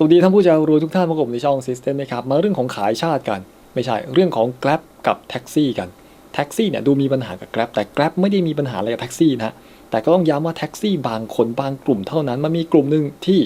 สวัสดีท่านผู้ใจรู้ทุกท่านมากับในช่อง System นะครับ มาเรื่องของขายชาติกัน ไม่ใช่เรื่องของ Grab กับแท็กซี่กันแท็กซี่เนี่ยดูมีปัญหากับ Grab แต่ Grab ไม่ได้มีปัญหาอะไรกับแท็กซี่นะแต่ก็ต้องย้ำว่าแท็กซี่บางคนบางกลุ่มเท่านั้นมันมีกลุ่มหนึ่งที่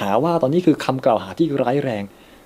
หาว่าตอนนี้คือคำกล่าวหาที่ร้ายแรง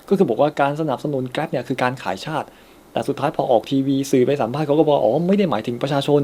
ก็คือบอกว่าการสนับสนุน Grab เนี่ยคือการขายชาติ แต่สุดท้ายพอออกทีวีสื่อไปสัมภาษณ์เขาก็บอกอ๋อไม่ได้หมายถึงประชาชน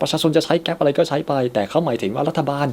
ประชาชนจะใช้แก๊ปอะไรก็ใช้ไป แต่เขาหมายถึงว่ารัฐบาล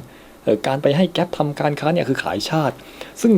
การไปให้แก๊ปทำการค้าเนี่ยคือขายชาติ ซึ่ง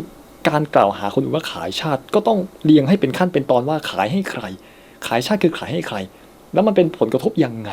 การกล่าวหาคนอื่นว่าขายชาติก็ต้องเรียงให้เป็นขั้นเป็นตอนว่าขายให้ใคร ขายชาติคือขายให้ใคร แล้วมันเป็นผลกระทบยังไง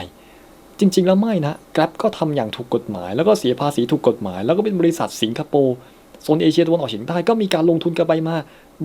จริง ๆ แล้วไม่นะ Grab ก็ทำอย่างถูกกฎหมาย แล้วก็เสียภาษีถูกกฎหมาย แล้วก็เป็นบริษัทสิงคโปร์โซนเอเชียตะวันออกเฉียงใต้ก็มีการลงทุนกันไปมา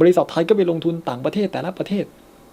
บริษัทไทยก็ไปลงทุนต่างประเทศแต่ละประเทศ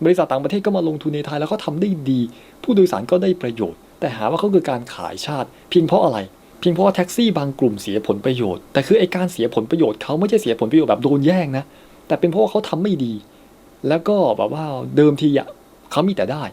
บริษัทต่างประเทศก็มาลงทุนในไทยแล้วก็ทำได้ดี ผู้โดยสารก็ได้ประโยชน์ แต่หาว่าเขาคือการขายชาติ เพียงเพราะอะไร พียงเพราะว่าแท็กซี่บางกลุ่มเสียผลประโยชน์ แต่คือไอการเสียผลประโยชน์เขาไม่ใช่เสียผลประโยชน์แบบโดนแย่งนะ แต่เป็นเพราะว่าเขาทำไม่ดี แล้วก็แบบว่าเดิมทีอะเขามีแต่ได้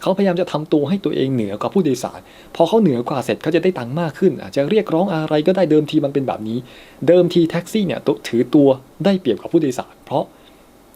เขาพยายามจะทำตัวให้ตัวเองเหนือกว่าผู้โดยสาร พอเขาเหนือกว่าเสร็จเขาจะได้ตังค์มากขึ้น อาจจะเรียกร้องอะไรก็ได้เดิมทีมันเป็นแบบนี้ เดิมทีแท็กซี่เนี่ยถือตัวได้เปรียบกับผู้โดยสาร เพราะ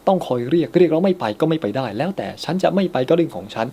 ต้องคอยเรียกเรียกร้องไม่ไปก็ไม่ไปได้ แล้วแต่ฉันจะไม่ไปก็เรื่องของฉัน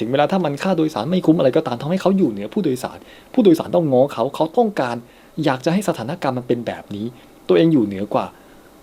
ถึงเวลาถ้ามันค่าโดยสารไม่คุ้มอะไรก็ตามทำให้เขาอยู่เหนือผู้โดยสาร ผู้โดยสารต้องง้อเขาเขาต้องการ อยากจะให้สถานการณ์มันเป็นแบบนี้ ตัวเองอยู่เหนือกว่า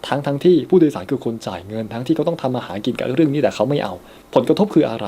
ทั้งทั้งที่ผู้โดยสารคือคนจ่ายเงิน ทั้งที่เขาต้องทำมาหากินกับเรื่องนี้แต่เขาไม่เอา ผลกระทบคืออะไร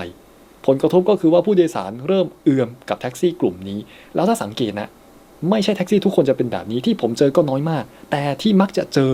ผลกระทบก็คือว่าผู้โดยสารเริ่มเอื่อมกับแท็กซี่กลุ่มนี้ แล้วถ้าสังเกตนะไม่ใช่แท็กซี่ทุกคนจะเป็นแบบนี้ที่ผมเจอก็น้อยมาก แต่ที่มักจะเจอ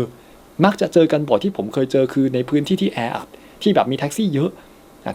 มักจะเจอกันบ่อยที่ผมเคยเจอคือในพื้นที่ที่แออัดที่แบบมีแท็กซี่เยอะ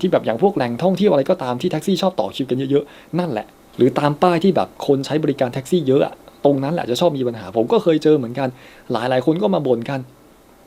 ที่แบบอย่างพวกแหล่งท่องเที่ยวอะไรก็ตามที่แท็กซี่ชอบต่อคิวกันเยอะๆนั่นแหละ หรือตามป้ายที่แบบคนใช้บริการแท็กซี่เยอะอะตรงนั้นแหละจะชอบมีปัญหา ผมก็เคยเจอเหมือนกัน หลายๆ คนก็มาบ่นกัน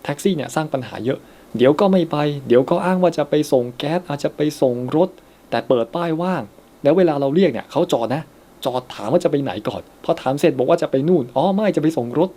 แท็กซี่เนี่ยสร้างปัญหาเยอะ เดี๋ยวก็ไม่ไป เดี๋ยวก็อ้างว่าจะไปส่งแก๊สอาจจะไปส่งรถ แต่เปิดป้ายว่าง แล้วเวลาเราเรียกเนี่ยเขาจอดนะ จอดถามว่าจะไปไหนก่อน พอถามเสร็จบอกว่าจะไปนู่น อ๋อไม่จะไปส่งรถ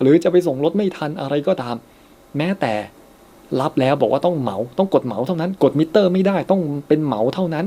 หรือจะไปส่งรถไม่ทันอะไรก็ตาม แม้แต่ รับแล้วบอกว่าต้องเหมาต้องกดเหมาเท่านั้น กดมิเตอร์ไม่ได้ต้องเป็นเหมาเท่านั้น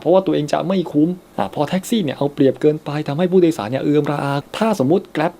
เพราะว่าตัวเองจะไม่คุ้มอพอแท็กซี่เนี่ยเอาเปรียบเกินไปทำให้ผู้โดยสารเนี่ยเอือมระอาถ้าสมมุติแกร็บ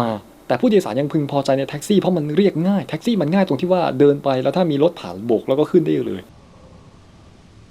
มา แต่ผู้โดยสารยังพึงพอใจในแท็กซี่เพราะมันเรียกง่ายแท็กซี่มันง่ายตรงที่ว่าเดินไปแล้วถ้ามีรถผ่านโบกแล้วก็ขึ้นได้เลย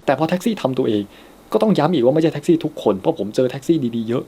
แต่พอแท็กซี่ทำตัวเอง ก็ต้องย้ำอีกว่าไม่ใช่แท็กซี่ทุกคนเพราะผมเจอแท็กซี่ดีๆเยอะ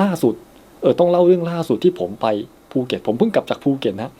ล่าสุดเออต้องเล่าเรื่องล่าสุดที่ผมไปภูเก็ตผมเพิ่งกลับจากภูเก็ตนะ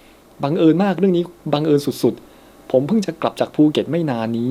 บังเอิญมากเรื่องนี้บังเอิญสุดๆ ผมเพิ่งจะกลับจากภูเก็ตไม่นานนี้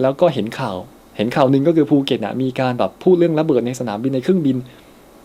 แล้วก็เห็นข่าว เห็นข่าวหนึ่งก็คือภูเก็ตนะมีการแบบพูดเรื่องระเบิดในสนามบินในเครื่องบิน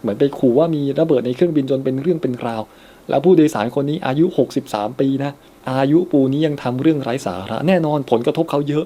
เหมือนไปขู่ว่ามีระเบิดในเครื่องบินจนเป็นเรื่องเป็นราว แล้วผู้โดยสารคนนี้อายุ 63 ปีนะ อายุปูนี้ยังทำเรื่องไร้สาระแน่นอนผลกระทบเขาเยอะ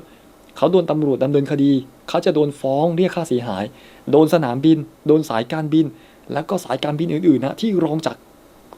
เขาโดนตำรวจดำเนินคดี เขาจะโดนฟ้องเรียกค่าเสียหาย โดนสนามบิน โดนสายการบิน แล้วก็สายการบินอื่นๆนะที่รองจาก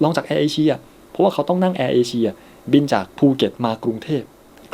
รองจากแอร์เอเชีย เพราะว่าเขาต้องนั่งแอร์เอเชียบินจากภูเก็ตมากรุงเทพ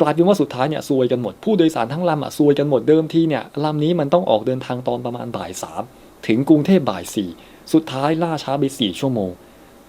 กลายเป็นว่าสุดท้ายเนี่ยซวยกันหมด ผู้โดยสารทั้งลำอะซวยกันหมดเดิมทีเนี่ยลำนี้มันต้องออกเดินทางตอนประมาณบ่ายสามถึงกรุงเทพบ่ายสี่สุดท้ายล่าช้าไปสี่ชั่วโมง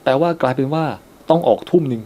แต่ว่ากลายเป็นว่าต้องออกทุ่มหนึ่ง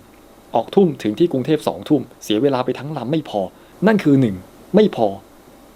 ออกทุ่มถึงที่กรุงเทพสองทุ่ม เสียเวลาไปทั้งลำไม่พอ นั่นคือหนึ่งไม่พอ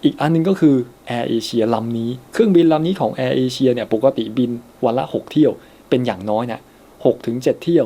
อีกอันหนึงก็คือแอร์เอเชียลำนี้เครื่องบินลำนี้ของแอร์เอเชียเนี่ยปกติบินวันละ 6 เที่ยวเป็นอย่างน้อยเนะหกถึงเจ็ดเที่ยว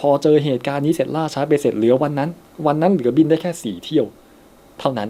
พอเจอเหตุการณ์นี้เสร็จล่าช้าไปเสร็จเหลือวันนั้น วันนั้นเหลือบินได้แค่ 4 เที่ยว เท่านั้น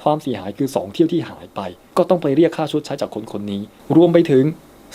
ความเสียหายคือ 2 เที่ยวที่หายไป ก็ต้องไปเรียกค่าชดใช้จากคนคนนี้ รวมไปถึง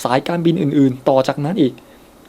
สายการบินอื่น ๆ ต่อจากนั้นอีก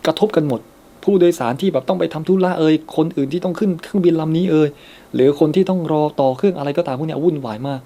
กระทบกันหมด ผู้โดยสารที่แบบต้องไปทำธุระเอ่ยคนอื่นที่ต้องขึ้นเครื่องบินลำนี้เอ่ยหรือคนที่ต้องรอต่อเครื่องอะไรก็ตามพวกนี้วุ่นวายมาก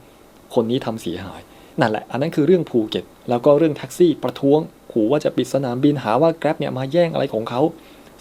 คนนี้ทำเสียหายนั่นแหละ อันนั้นคือเรื่องภูเก็ต แล้วก็เรื่องแท็กซี่ประท้วงขู่ว่าจะปิดสนามบินหาว่าแกร็บเนี่ยมาแย่งอะไรของเขา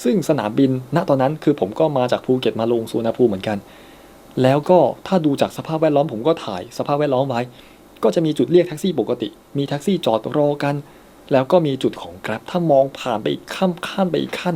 ซึ่งสนามบินณตอนนั้นคือผมก็มาจากภูเก็ตมาลงสุวรรณภูมิเหมือนกัน แล้วก็ถ้าดูจากสภาพแวดล้อมผมก็ถ่ายสภาพแวดล้อมไว้ ก็จะมีจุดเรียกแท็กซี่ปกติ มีแท็กซี่จอดรอกัน แล้วก็มีจุดของแกร็บถ้ามองผ่านไปอีกข้ามข้ามไปอีกขั้น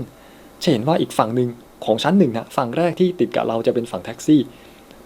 จะเห็นว่าอีกฝั่งหนึ่งของชั้นหนึ่งนะฝั่งแรกที่ติดกับเราจะเป็นฝั่งแท็กซี่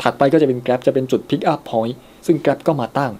ถัดไปก็จะเป็น Grab จะเป็นจุด Pick up point ซึ่ง Grab ก็มาตั้ง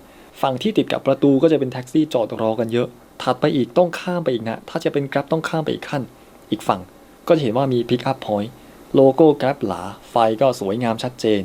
ฝั่งที่ติดกับประตูก็จะเป็นแท็กซี่จอดรอกันเยอะ ถัดไปอีกต้องข้ามไปอีกนะ ถ้าจะเป็น Grab ต้องข้ามไปอีกขั้น อีกฝั่ง ก็จะเห็นว่ามี Pick up point โลโก้ Grab หลา ไฟก็สวยงามชัดเจน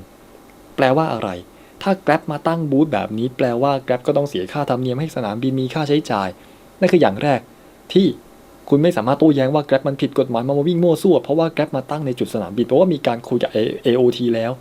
แปลว่าอะไร ถ้า Grab มาตั้งบูธแบบนี้ แปลว่า Grab ก็ต้องเสียค่าธรรมเนียมให้สนามบินมีค่าใช้จ่าย นั่นคืออย่างแรก ที่คุณไม่สามารถโต้แย้งว่า Grab มันผิดกฎหมายมามาวิ่งมั่วซั่วเพราะว่า Grab มาตั้งในจุดสนามบินเพราะว่ามีการคุยกับ AOT แล้ว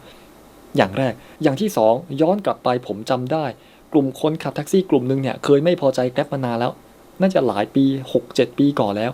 อย่างแรก อย่างที่สองย้อนกลับไปผมจำได้ กลุ่มคนขับแท็กซี่กลุ่มหนึ่งเนี่ยเคยไม่พอใจ Grab มานานแล้ว น่าจะหลายปี 6-7 ปีก่อนแล้ว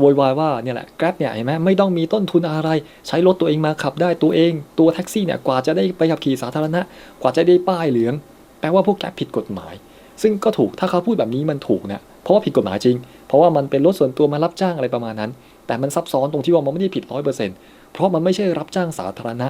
โวยวายว่าเนี่ยแหละ Grab เนี่ยเห็นไหมไม่ต้องมีต้นทุนอะไร ใช้รถตัวเองมาขับได้ตัวเอง ตัวแท็กซี่เนี่ยกว่าจะได้ไปขับขี่สาธารณะ กว่าจะได้ป้ายเหลือง แปลว่าพวก Grab ผิดกฎหมาย ซึ่งก็ถูกถ้าเขาพูดแบบนี้มันถูกนะเพราะว่าผิดกฎหมายจริง เพราะว่ามันเป็นรถส่วนตัวมารับจ้างอะไรประมาณนั้น แต่มันซับซ้อนตรงที่ว่ามันไม่ได้ผิดร้อยเปอร์เซ็นต์เพราะมันไม่ใช่รับจ้างสาธารณะ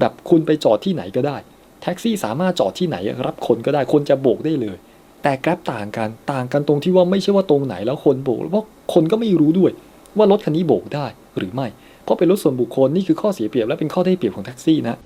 แบบคุณไปจอดที่ไหนก็ได้ แท็กซี่สามารถจอดที่ไหนรับคนก็ได้คนจะโบกได้เลยแต่แกร็บต่างกัน ต่างกันตรงที่ว่าไม่ใช่ว่าตรงไหนแล้วคนโบกเพราะคนก็ไม่รู้ด้วย ว่ารถคันนี้โบกได้หรือไม่ เพราะเป็นรถส่วนบุคคลนี่คือข้อเสียเปรียบและเป็นข้อได้เปรียบของแท็กซี่นะ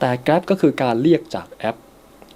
แต่แกร็บก็คือการเรียกจากแอป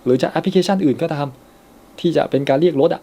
หรือจากแอปพลิเคชันอื่นก็ตาม ที่จะเป็นการเรียกรถอะ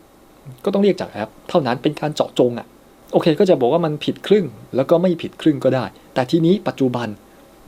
ก็ต้องเรียกจากแอป เท่านั้นเป็นการเจาะจงอะโอเคก็จะบอกว่ามันผิดครึ่งแล้วก็ไม่ผิดครึ่งก็ได้ แต่ทีนี้ปัจจุบัน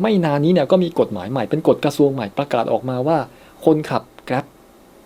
ไม่นานนี้เนี่ยก็มีกฎหมายใหม่เป็นกฎกระทรวงใหม่ประกาศออกมาว่า คนขับแกร็บ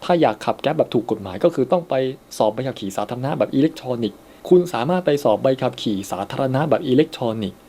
ถ้าอยากขับแกร็บแบบถูกกฎหมายก็คือต้องไปสอบใบขับขี่สาธารณะแบบอิเล็กทรอนิกส์ คุณสามารถไปสอบใบขับขี่สาธารณะแบบอิเล็กทรอนิกส์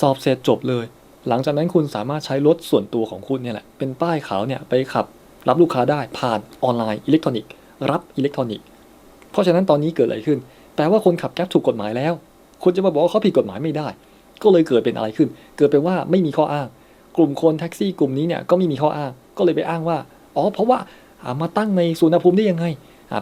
สอบเสร็จจบเลย หลังจากนั้นคุณสามารถใช้รถส่วนตัวของคุณเนี่ยแหละ เป็นป้ายขาวเนี่ยไปขับรับลูกค้าได้ผ่านออนไลน์อิเล็กทรอนิกส์รับอิเล็กทรอนิกส์ เพราะฉะนั้นตอนนี้เกิดอะไรขึ้น แปลว่าคนขับแกร็บถูกกฎหมายแล้ว คุณจะมาบอกว่าเขาผิดกฎหมายไม่ได้ ก็เลยเกิดเป็นอะไรขึ้น เกิดเป็นว่าไม่มีข้ออ้าง กลุ่มคนแท็กซี่กลุ่มนี้เนี่ยก็ไม่มีข้ออ้าง ก็เลยไปอ้างว่า อ๋อ เพราะว่ามาตั้งในสุวรรภูมิได้ยังไง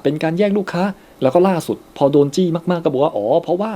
เป็นการแย่งลูกค้า แล้วก็ล่าสุด พอโดนจี้มากๆก็บอกว่าอ๋อเพราะว่า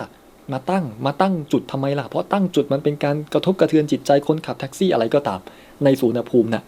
มาตั้งมาตั้งจุดทำไมล่ะ เพราะตั้งจุดมันเป็นการกระทบกระเทือนจิตใจคนขับแท็กซี่อะไรก็ตาม ในสุวรรณภูมินะ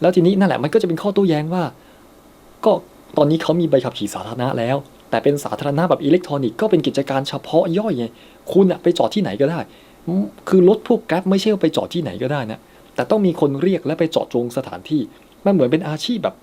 แล้วทีนี้นั่นแหละมันก็จะเป็นข้อโต้แย้งว่า ก็ตอนนี้เขามีใบขับขี่สาธารณะแล้ว แต่เป็นสาธารณะแบบอิเล็กทรอนิกส์ก็เป็นกิจการเฉพาะย่อยไงคุณอะไปจอดที่ไหนก็ได้ คือรถพวกแกร็บไม่ใช่ว่าไปจอดที่ไหนก็ได้นะแต่ต้องมีคนเรียกและไปจาะจงสถานที่มันเหมือนเป็นอาชีพแบบ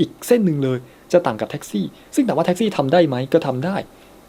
อีกเส้นหนึ่งเลย จะต่างกับแท็กซี่ ซึ่งถามว่าแท็กซี่ทำได้ไหมก็ทำได้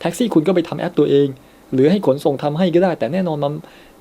แท็กซี่คุณก็ไปทำแอปตัวเอง หรือให้ขนส่งทำให้ก็ได้ แต่แน่นอนมัน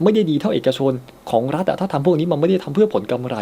ไม่ได้ดีเท่าเอกชนของรัฐอะถ้าทำพวกนี้มันไม่ได้ทำเพื่อผลกำไร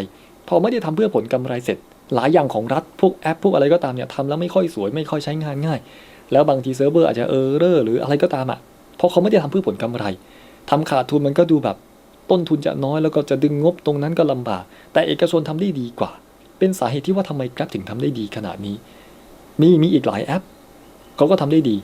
พอไม่ได้ทำเพื่อผลกำไรเสร็จ หลายอย่างของรัฐพวกแอปพวกอะไรก็ตามเนี่ยทำแล้วไม่ค่อยสวยไม่ค่อยใช้งานง่าย แล้วบางทีเซิร์ฟเวอร์อาจจะเออร์เรอร์หรืออะไรก็ตามอะเพราะเขาไม่ได้ทำเพื่อผลกำไรทำขาดทุนมันก็ดูแบบต้นทุนจะน้อยแล้วก็จะดึงงบตรงนั้นก็ลำบาก แต่เอกชนทำได้ดีกว่า เป็นสาเหตุที่ว่าทำไม Grab ถึงทำได้ดีขนาดนี้ มีมีอีกหลายแอปเขาก็ทำได้ดี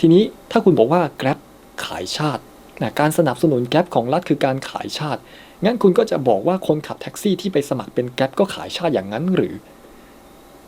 ทีนี้ถ้าคุณบอกว่า Grab ขายชาตินะการสนับสนุน Grab ของรัฐคือการขายชาติ งั้นคุณก็จะบอกว่าคนขับแท็กซี่ที่ไปสมัครเป็น Grab ก็ขายชาติอย่างนั้นหรือ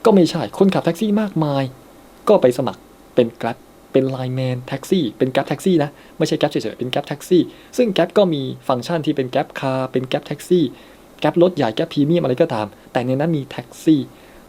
ก็ไม่ใช่ คนขับแท็กซี่มากมาย ก็ไปสมัครเป็น Grab เป็นไลน์แมนแท็กซี่เป็นแกร็บแท็กซี่นะ ไม่ใช่แกร็บเฉยๆเป็นแกร็บแท็กซี่ซึ่งแกร็บก็มีฟังก์ชันที่เป็นแกร็บคาร์เป็นแกร็บแท็กซี่แกร็บรถใหญ่แกร็บพรีเมียมอะไรก็ตาม แต่ในนั้นมีแท็กซี่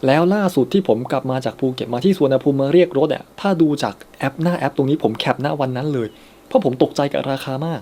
แล้วล่าสุดที่ผมกลับมาจากภูเก็ตมาที่สวนภูมิมาเรียกรถอะถ้าดูจากแอปหน้าแอปตรงนี้ผมแคปหน้าวันนั้นเลย เพราะผมตกใจกับราคามาก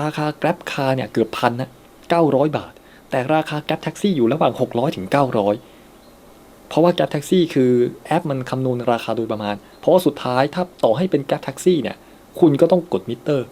ราคาแกร็บคาเนี่ยเกือบพันนะ900 บาท แต่ราคาแกร็บแท็กซี่อยู่ระหว่าง 600ถึง900 เพราะว่าแกร็บแท็กซี่คือแอปมันคำนวณราคาโดยประมาณ เพราะว่าสุดท้ายถ้าต่อให้เป็นแกร็บแท็กซี่เนี่ยคุณก็ต้องกดมิเตอร์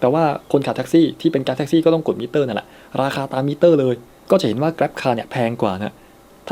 แต่ว่าคนขับแท็กซี่ที่เป็นแกร็บแท็กซี่ก็ต้องกดมิเตอร์นั่นแหละราคาตามมิเตอร์เลย ก็จะเห็นว่าแกร็บคาเนี่ยแพงกว่านะ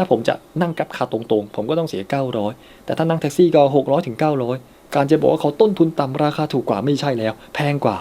ถ้าผมจะนั่งแกร็บคาร์ตรงๆ ผมก็ต้องเสีย 900 แต่ถ้านั่งแท็กซี่ก็ 600ถึง900 การจะบอกว่าเขาต้นทุนต่ำราคาถูกกว่าไม่ใช่แล้ว แพงกว่า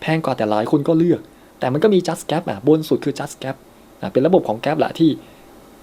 แพงกว่าแต่หลายคนก็เลือก แต่มันก็มี just gap อะบนสุดคือ just gap อะเป็นระบบของ gap แหละที่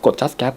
กด just gap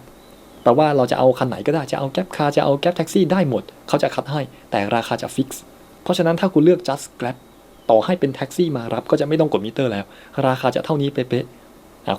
แปลว่าเราจะเอาคันไหนก็ได้จะเอาแก๊ปคาร์จะเอาแก๊ปแท็กซี่ได้หมด เขาจะคัดให้แต่ราคาจะฟิกซ์เพราะฉะนั้นถ้าคุณเลือก just grab ต่อให้เป็นแท็กซี่มารับก็จะไม่ต้องกดมิเตอร์แล้ว ราคาจะเท่านี้เป๊ะ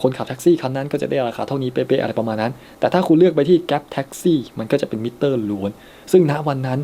คนขับแท็กซี่คันนั้นก็จะได้ราคาเท่านี้เป๊ะๆอะไรประมาณนั้น แต่ถ้าคุณเลือกไปที่ Grab Taxi มันก็จะเป็นมิเตอร์ล้วน ซึ่งณวันนั้น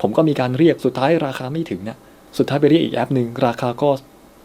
ผมก็มีการเรียกสุดท้ายราคาไม่ถึงนะสุดท้ายไปเรียกอีกแอปหนึ่งราคาก็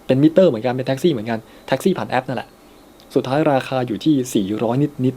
เป็นมิเตอร์เหมือนกันเป็นแท็กซี่เหมือนกันแท็กซี่ผ่านแอปนั่นแหละสุดท้ายราคาอยู่ที่ 400 นิด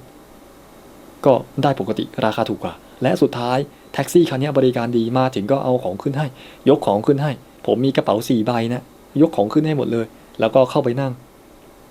ๆก็ได้ปกติราคาถูกกว่า และสุดท้ายแท็กซี่คันนี้บริการดีมาถึงก็เอาของขึ้นให้ ยกของขึ้นให้ ผมมีกระเป๋าสี่ใบนะยกของขึ้นให้หมดเลย แล้วก็เข้าไปนั่ง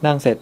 นั่งเสร็จ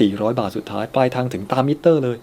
400 บาทสุดท้ายปลายทางถึงตามมิเตอร์เลย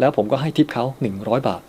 แล้วผมก็ให้ทิปเขา100 บาท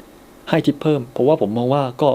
ให้ทิปเพิ่ม เพราะว่าผมมองว่าก็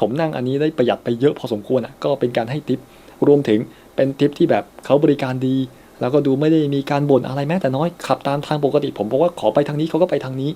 ผมนั่งอันนี้ได้ประหยัดไปเยอะพอสมควรอะก็เป็นการให้ทิปรวมถึงเป็นทิปที่แบบเขาบริการดี แล้วก็ดูไม่ได้มีการบ่นอะไรแม้แต่น้อยขับตามทางปกติ ผมบอกว่าขอไปทางนี้เขาก็ไปทางนี้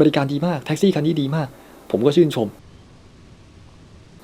บริการดีมากแท็กซี่คันนี้ดีมาก ผมก็ชื่นชม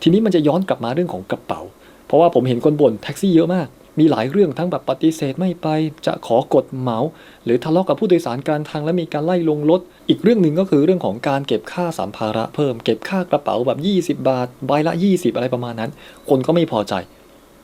ทีนี้มันจะย้อนกลับมาเรื่องของกระเป๋า เพราะว่าผมเห็นคนบ่นแท็กซี่เยอะมาก มีหลายเรื่องทั้งแบบปฏิเสธไม่ไปจะขอกดเหมา หรือทะเลาะกับผู้โดยสารกลารทางและมีการไล่ลงรถอีกเรื่องหนึ่งก็คือเรื่องของการเก็บค่าสัมภาระเพิ่มเก็บค่ากระเป๋าแบบ 20 บาทใบละ 20 อะไรประมาณนั้น คนก็ไม่พอใจ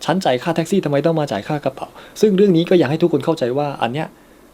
ฉันจ่ายค่าแท็กซี่ทำไมต้องมาจ่ายค่ากระเป๋า ซึ่งเรื่องนี้ก็อยากให้ทุกคนเข้าใจว่าอันเนี้ย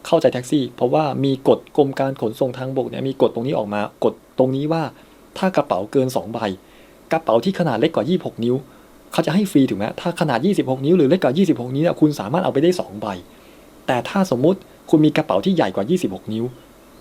เข้าใจแท็กซี่ เพราะว่ามีกฎกรมการขนส่งทางบกเนี่ยมีกฎตรงนี้ออกมากฎตรงนี้ว่าถ้ากระเป๋าเกิน 2 ใบ กระเป๋าที่ขนาดเล็กกว่า 26 นิ้ว เขาจะให้ฟรีถูกไหมถ้าขนาด 26 นิ้วหรือเล็กกว่า 26 นิ้วเนี่ยคุณสามารถเอาไปได้ 2 ใบ แต่ถ้าสมมุติคุณมีกระเป๋าที่ใหญ่กว่า 26 นิ้ว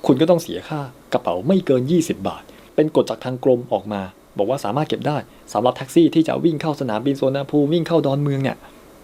คุณก็ต้องเสียค่ากระเป๋าไม่เกิน 20 บาท เป็นกฎจากทางกรมออกมา บอกว่าสามารถเก็บได้สำหรับแท็กซี่ที่จะวิ่งเข้าสนามบินสุวรรณภูวิ่งเข้าดอนเมืองเนี่ย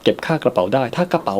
เก็บค่ากระเป๋าได้ ถ้ากระเป๋า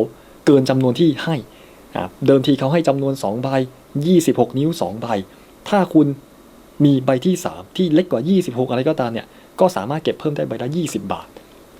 เกินจำนวนที่ให้เดิมทีเขาให้จำนวน2ใบ26 นิ้ว 2 ใบ ถ้าคุณมีใบที่ 3 ที่เล็กกว่า 26 อะไรก็ตามเนี่ย ก็สามารถเก็บเพิ่มได้ใบละ 20 บาท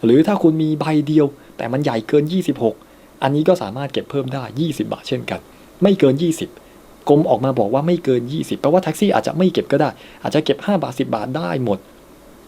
หรือถ้าคุณมีใบเดียว แต่มันใหญ่เกิน 26 อันนี้ก็สามารถเก็บเพิ่มได้ 20 บาทเช่นกัน ไม่เกิน 20กรมออกมาบอกว่าไม่เกิน 20แปลว่าแท็กซี่อาจจะไม่เก็บก็ได้ อาจจะเก็บ 5 บาท 10 บาทได้หมด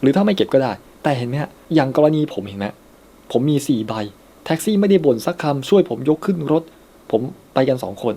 หรือถ้าไม่เก็บก็ได้ แต่เห็นไหมฮะอย่างกรณีผมเห็นไหมผมมี 4 ใบ แท็กซี่ไม่ได้บ่นสักคำช่วยผมยกขึ้นรถ ผมไปกัน 2 คน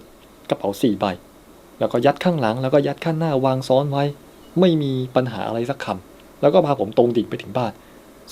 กระเป๋า 4 ใบ แล้วก็ยัดข้างหลัง แล้วก็ยัดข้างหน้าวางซ้อนไว้ ไม่มีปัญหาอะไรสักคำแล้วก็พาผมตรงดิ่งไปถึงบ้าน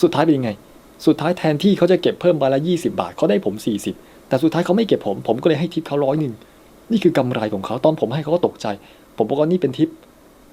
สุดท้ายเป็นยังไง สุดท้ายแทนที่เขาจะเก็บเพิ่มใบละ20 บาทเขาได้ผม 40 แต่สุดท้ายเขาไม่เก็บผม ผมก็เลยให้ทิปเขาร้อยหนึ่งนี่คือกำไรของเขาตอนผมให้เขาก็ตกใจ ผมบอกว่านี่เป็นทิป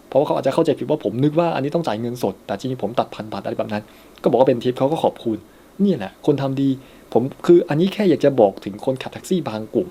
เพราะว่าเขาอาจจะเข้าใจผิดว่าผมนึกว่าอันนี้ต้องจ่ายเงินสด แต่จริงๆผมตัดพันบาทอะไรแบบนั้น ก็บอกว่าเป็นทิปเขาก็ขอบคุณนี่แหละคนทำดี ผมคืออันนี้แค่อยากจะบอกถึงคนขับแท็กซี่บางกลุ่ม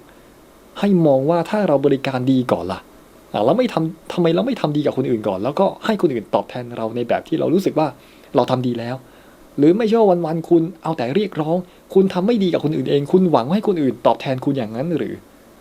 ให้มองว่าถ้าเราบริการดีก่อนละ่ะแล้วไม่ทำทำไมเราไม่ทำดีกับคนอื่นก่อน แล้วก็ให้คนอื่นตอบแทนเราในแบบที่เรารู้สึกว่าเราทำดีแล้ว หรือไม่ใช่ว่าวันๆคุณเอาแต่เรียกร้อง คุณทำไม่ดีกับคนอื่นเอง คุณหวังให้คนอื่นตอบแทนคุณอย่างนั้นหรือ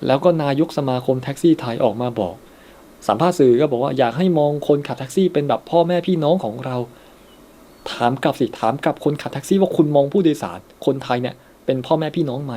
แล้วก็นายกสมาคมแท็กซี่ไทยออกมาบอก สัมภาษณ์สื่อก็บอกว่าอยากให้มองคนขับแท็กซี่เป็นแบบพ่อแม่พี่น้องของเรา ถามกลับสิถามกลับคนขับแท็กซี่ว่าคุณมองผู้โดยสารคนไทยเนี่ยเป็นพ่อแม่พี่น้องไหม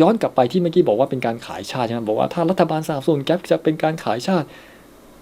ย้อนกลับไปที่เมื่อกี้บอกว่าเป็นการขายชาติใช่ไหมบอกว่าถ้ารัฐบาลสนับสนุนแก๊ปจะเป็นการขายชาติ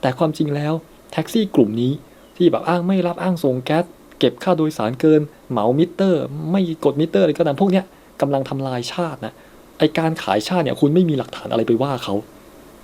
แต่ความจริงแล้วแท็กซี่กลุ่มนี้ที่แบบอ้างไม่รับอ้างส่งแก๊ส เก็บค่าโดยสารเกิน เหมามิเตอร์ ไม่กดมิเตอร์อะไรก็ตามพวกเนี้ยกำลังทำลายชาตินะไอการขายชาติเนี่ยคุณไม่มีหลักฐานอะไรไปว่าเขา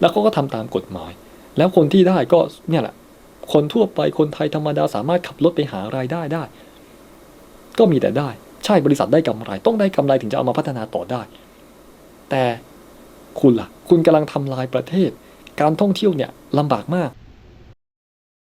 แล้วเขาก็ทำตามกฎหมาย แล้วคนที่ได้ก็เนี่ยแหละ คนทั่วไปคนไทยธรรมดาสามารถขับรถไปหารายได้ได้ ก็มีแต่ได้ ใช่บริษัทได้กำไร ต้องได้กำไรถึงจะเอามาพัฒนาต่อได้ แต่คุณล่ะ คุณกำลังทำลายประเทศ การท่องเที่ยวเนี่ยลำบากมาก